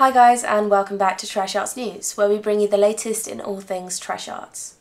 Hi guys and welcome back to Trash Arts News, where we bring you the latest in all things trash arts.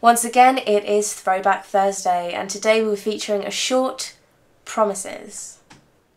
Once again, it is Throwback Thursday, and today we're featuring a short, Promises.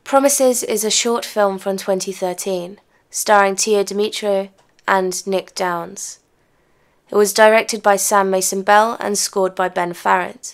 Promises is a short film from 2013, starring Tia Demetriou and Nick Downs. It was directed by Sam Mason Bell and scored by Ben Farrant.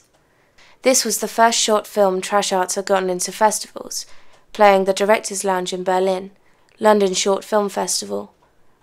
This was the first short film Trash Arts had gotten into festivals, playing the Directors Lounge in Berlin, London Short Film Festival,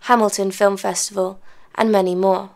Hamilton Film Festival, and many more.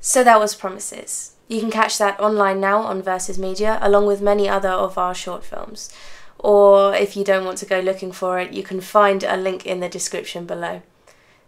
So that was Promises. You can catch that online now on Versus Media, along with many other of our short films. Or if you don't want to go looking for it, you can find a link in the description below.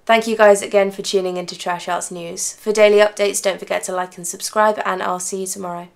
Thank you guys again for tuning into Trash Arts News. For daily updates, don't forget to like and subscribe, and I'll see you tomorrow.